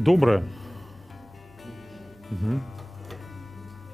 Добре. Угу.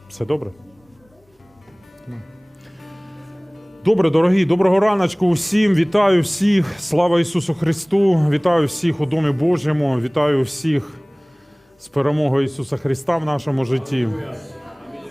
Все добре? Добре, дорогі, доброго раночку усім. Вітаю всіх. Слава Ісусу Христу! Вітаю всіх у Домі Божому. Вітаю всіх з перемогою Ісуса Христа в нашому житті.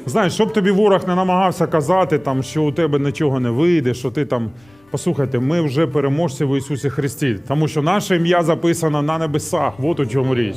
Знаєш, щоб тобі ворог не намагався казати, там, що у тебе нічого не вийде, що ти там. Послухайте, ми вже переможці в Ісусі Христі, тому що наше ім'я записано на небесах. От у чому річ.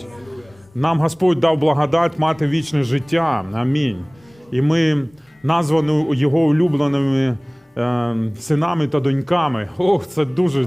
Нам Господь дав благодать мати вічне життя. Амінь. І ми названі його улюбленими е, синами та доньками. Ох, це дуже,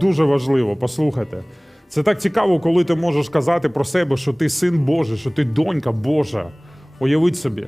дуже важливо. Послухайте. Це так цікаво, коли ти можеш казати про себе, що ти син Божий, що ти донька Божа. Уявіть собі.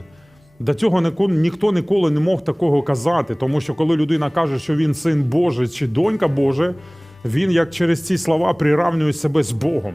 До цього ніхто ніколи не мог такого казати, тому що коли людина каже, що він син Божий чи донька Божа, він як через ці слова приравнює себе з Богом.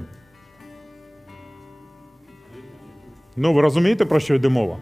Ну, ви розумієте, про що йде мова?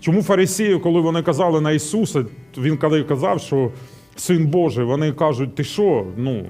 Чому фарисеї, коли вони казали на Ісуса, він коли казав, що син Божий, вони кажуть, ти що? Ну,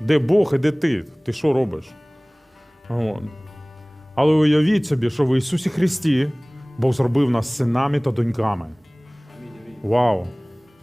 де Бог і де ти? Ти що робиш? От. Але уявіть собі, що в Ісусі Христі Бог зробив нас синами та доньками. Вау!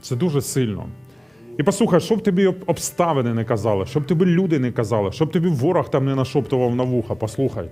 Це дуже сильно. І послухай, щоб тобі обставини не казали, щоб тобі люди не казали, щоб тобі ворог там не нашоптував на вуха. Послухай,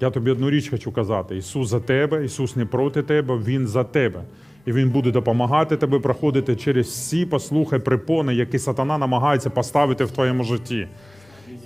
я тобі одну річ хочу казати: Ісус за тебе, Ісус не проти тебе, Він за тебе. І Він буде допомагати тобі проходити через всі, послухай, препони, які сатана намагається поставити в твоєму житті.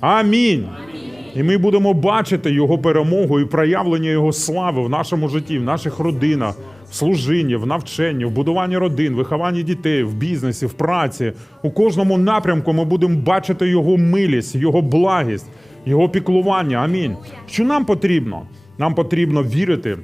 Амінь. І ми будемо бачити Його перемогу і проявлення Його слави в нашому житті, в наших родинах, в служінні, в навчанні, в будуванні родин, вихованні дітей, в бізнесі, в праці. У кожному напрямку ми будемо бачити Його милість, Його благість, Його піклування. Амінь. Що нам потрібно? Нам потрібно вірити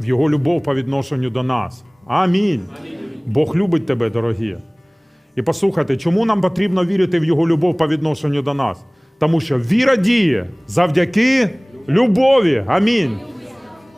в Його любов по відношенню до нас. Амінь. Бог любить тебе, дорогі. І послухайте, чому нам потрібно вірити в Його любов по відношенню до нас? Тому що віра діє завдяки любові. Амінь.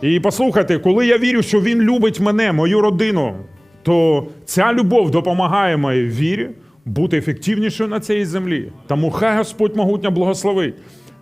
І послухайте, коли я вірю, що Він любить мене, мою родину, то ця любов допомагає моїй вірі бути ефективнішою на цій землі. Тому хай Господь могутньо благословить.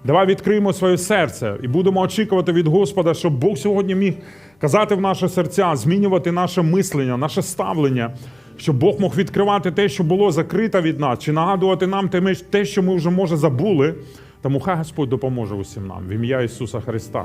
Давай відкриємо своє серце і будемо очікувати від Господа, щоб Бог сьогодні міг казати в наші серця, змінювати наше мислення, наше ставлення, щоб Бог мог відкривати те, що було закрите від нас, чи нагадувати нам те, що ми вже може забули. Тому хай Господь допоможе усім нам в ім'я Ісуса Христа.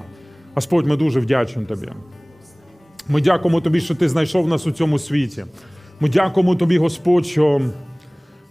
Господь, ми дуже вдячні Тобі. Ми дякуємо Тобі, що Ти знайшов нас у цьому світі. Ми дякуємо Тобі, Господь, що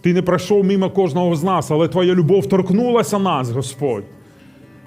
Ти не пройшов мимо кожного з нас, але Твоя любов торкнулася нас, Господь,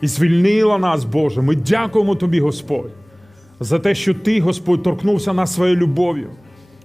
і звільнила нас, Боже. Ми дякуємо Тобі, Господь, за те, що Ти, Господь, торкнувся нас своєю любов'ю,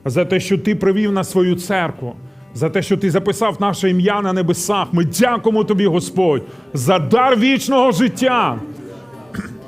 за те, що Ти привів нас свою церкву, за те, що Ти записав наше ім'я на небесах. Ми дякуємо Тобі, Господь, за дар вічного життя.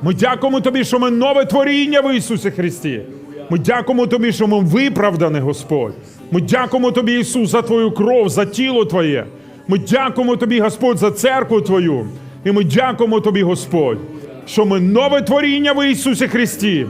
Ми дякуємо Тобі, що ми нове творіння в Ісусі Христі. Ми дякуємо Тобі, що ми виправдані, Господь. Ми дякуємо Тобі, Ісус, за Твою кров, за тіло Твоє. Ми дякуємо Тобі, Господь, за церкву Твою. І ми дякуємо Тобі, Господь, що ми нове творіння в Ісусі Христі.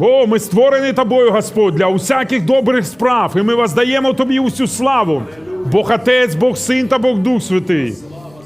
О, ми створені тобою, Господь, для усяких добрих справ, і ми воздаємо тобі усю славу. Бог Отець, Бог Син та Бог Дух Святий.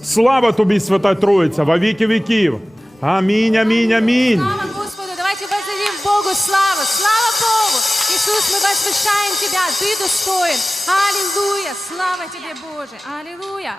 Слава тобі, Свята Троїця, во віки віків. Амінь, амінь, амінь. Слава Господу! Давайте воздадим Богу славу! Слава Богу! Иисус, мы возвышаем Тебя, Ты достоин! Аллилуйя! Слава Тебе, Боже! Аллилуйя!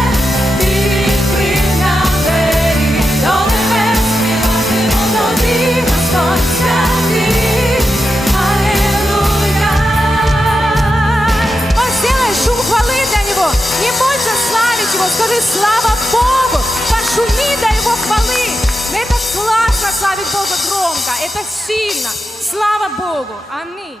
скажи слава Богу, пошуми до Его хвалы. Это классно славить Бога громко, это сильно. Слава Богу. Аминь.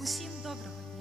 Усім доброго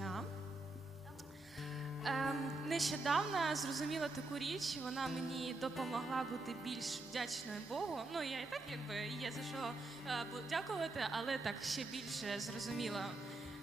нещодавно зрозуміла таку річ, вона мені допомогла бути більш вдячною Богу. Ну, я і так якби є за що е, дякувати, але так ще більше зрозуміла,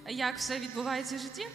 як все відбувається в житті.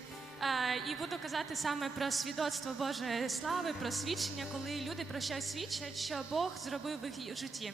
Е, і буду казати саме про свідоцтво Божої слави, про свідчення, коли люди про щось свідчать, що Бог зробив в їх житті.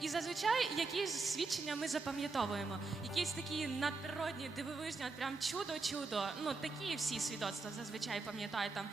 І зазвичай якісь свідчення ми запам'ятовуємо. Якісь такі надприродні, дивовижні, прям чудо-чудо. Ну такі всі свідоцтва зазвичай пам'ятають там.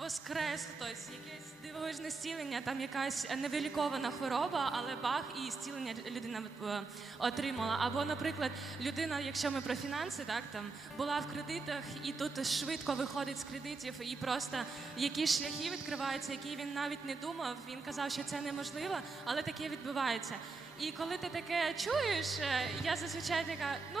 Воскрес хтось, якесь дивовижне зцілення, там якась невилікована хвороба, але бах і зцілення людина е, отримала. Або, наприклад, людина, якщо ми про фінанси, так там була в кредитах і тут швидко виходить з кредитів, і просто якісь шляхи відкриваються, які він навіть не думав. Він казав, що це неможливо, але таке відбувається. І коли ти таке чуєш, е, я зазвичай така, ну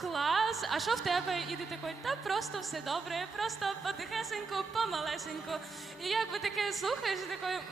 клас, а що в тебе? І ти такий, та просто все добре, просто потихесенько, помалесенько. І якби таке слухаєш, і такий, «М,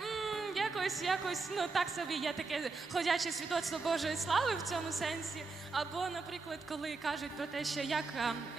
якось, якось, ну так собі є таке ходяче свідоцтво Божої слави в цьому сенсі. Або, наприклад, коли кажуть про те, що як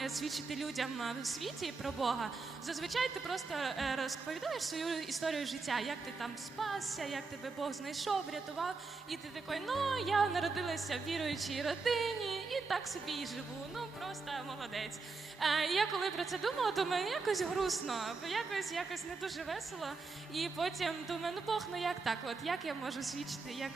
е, свідчити людям е, в світі про Бога, зазвичай ти просто е, розповідаєш свою історію життя, як ти там спасся, як тебе Бог знайшов, врятував, і ти такий, ну я народилася в віруючій родині і так собі і живу. Ну просто молодець. Е, я коли про це думала, то мені якось грустно, якось якось не дуже весело. І потім думаю, ну Бог, ну як так? От як я можу свідчити, як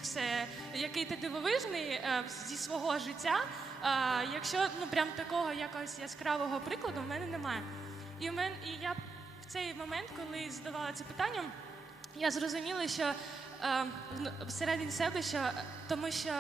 все, який ти дивовижний е, зі свого життя, е, якщо ну прям такого якогось яскравого прикладу в мене немає. І в мене, і я в цей момент, коли задавала це питання, я зрозуміла, що е, всередині себе, що тому що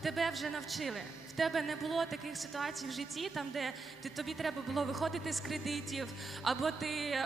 тебе вже навчили. В тебе не було таких ситуацій в житті, там де ти, тобі треба було виходити з кредитів, або ти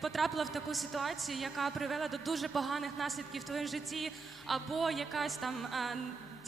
потрапила в таку ситуацію, яка привела до дуже поганих наслідків в твоєму житті, або якась там.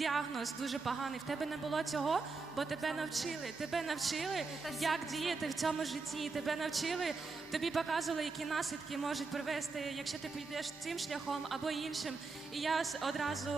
Е, Діагноз дуже поганий. В тебе не було цього, бо тебе навчили. Тебе навчили, як діяти в цьому житті. Тебе навчили, тобі показували, які наслідки можуть привести, якщо ти підеш цим шляхом або іншим. І я одразу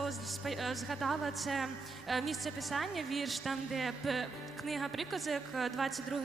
е, згадала це е, місце писання, вірш, там, де книга приказок, е, 22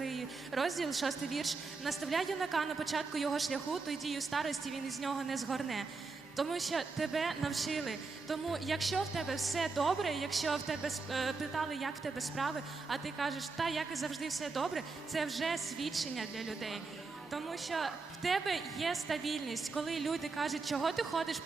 розділ, 6 вірш. Наставляй юнака на початку його шляху, тоді у старості він із нього не згорне. Тому що тебе навчили. Тому, якщо в тебе все добре, якщо в тебе е, питали, як в тебе справи, а ти кажеш, та як і завжди все добре, це вже свідчення для людей. Тому що в тебе є стабільність, коли люди кажуть, чого ти ходиш по